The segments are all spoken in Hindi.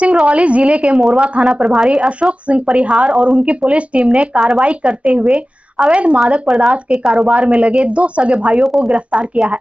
सिंगरौली ज़िले के मोरवा थाना प्रभारी अशोक सिंह परिहार और उनकी पुलिस टीम ने कार्रवाई करते हुए अवैध मादक पदार्थ के कारोबार में लगे दो सगे भाइयों को गिरफ़्तार किया है।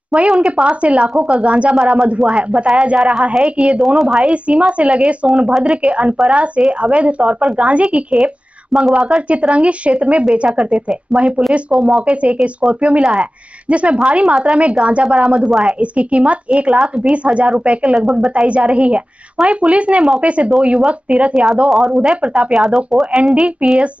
वहीं उनके पास से लाखों का गांजा बरामद हुआ है। बताया जा रहा है कि ये दोनों भाई सीमा से लगे सोनभद्र के अनपरा से अवैध तौर पर गांजे की खेप मंगवाकर चितरंगी क्षेत्र में बेचा करते थे। वहीं पुलिस को मौके से एक स्कॉर्पियो मिला है जिसमें भारी मात्रा में गांजा बरामद हुआ है। इसकी कीमत एक लाख बीस हज़ार रुपए के लगभग बताई जा रही है। वहीं पुलिस ने मौके से दो युवक तीरथ यादव और उदय प्रताप यादव को एनडीपीएस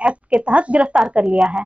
एक्ट के तहत गिरफ़्तार कर लिया है।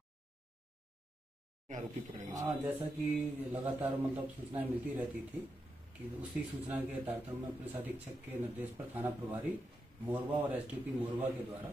हाँ जैसा कि लगातार मतलब सूचनाएँ मिलती रहती थी कि उसी सूचना के तारतम्य पुलिस अधीक्षक के निर्देश पर थाना प्रभारी मोरबा और एसटीपी मोरबा के द्वारा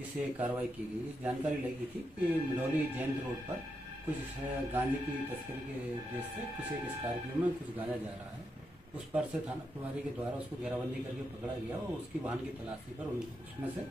इसे कार्रवाई की गई। जानकारी लगी थी कि मिलौली जैन रोड पर कुछ गांजे की तस्करी के उद्देश्य से कुछ एक स्कॉर्पियो में कुछ गांजा जा रहा है। उस पर से थाना प्रभारी के द्वारा उसको घेराबंदी करके पकड़ा गया और उसकी वाहन की तलाशी पर उसमें से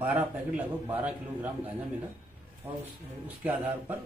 12 पैकेट लगभग 12 किलोग्राम गांजा मिला और उस, उसके आधार पर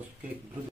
उसके विरुद्ध